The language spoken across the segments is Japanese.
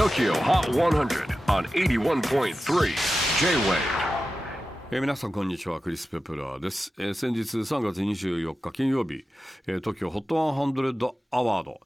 TOKYO HOT 100 on 81.3 J-WAVE. えー皆さんこんにちはクリス・ペプラーです、えー先日3月24日金曜日、えー、TOKIOHOT100 アワード、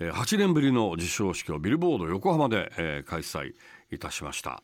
えー8年ぶりの授賞式をビルボード横浜で、えー開催いたしました。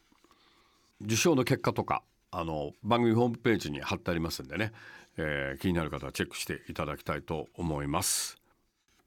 受賞の結果とかあの番組ホームページに貼ってありますんでね、えー気になる方はチェックしていただきたいと思います。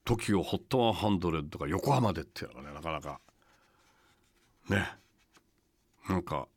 TOKIOHOT100 が横浜でっていうのがねなかなかねなんか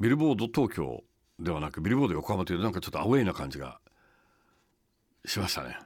ビルボード東京ではなくビルボード横浜というなんかちょっとアウェイな感じがしましたね。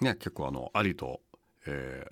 ね結構あのアリと、え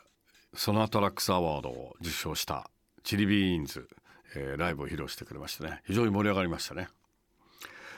ー、ソナタラックスアワードを受賞したチリビーンズ、えーライブを披露してくれましてね非常に盛り上がりましたね。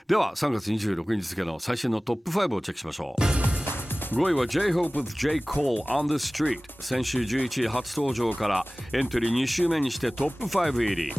では3月26日付の最新のトップ5をチェックしましょう。5位は J-Hope with J. Cole on the Street. 先週11位初登場からエントリー2週目にしてトップ5入り。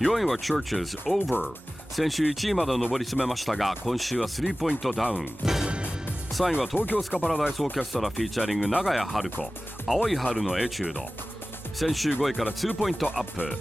4位は Churches Over 先週1位まで上り詰めましたが今週は3ポイントダウン。3位は東京スカパラダイスオーケストラフィーチャリング長屋春子。青い春のエチュード。先週5位から2ポイントアップ。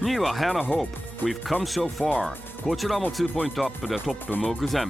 2位は Hannah Hope We've Come So Far こちらも2ポイントアップでトップ目前。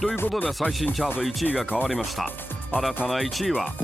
ということで最新チャート1位が変わりました。新たな1位は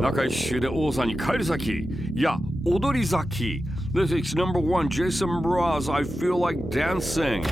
中一周で王座に返り咲きいや踊り咲き This is number one Jason Mraz I feel like dancing.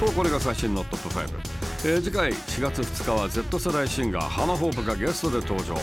とこれが最新のトップ5、えー次回4月2日は Z 世代シンガーハナ・ホープがゲストで登場。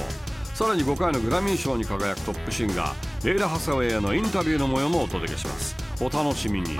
さらに5回のグラミー賞に輝くトップシンガーレイラ・ハサウェイへのインタビューの模様もお届けします。お楽しみに。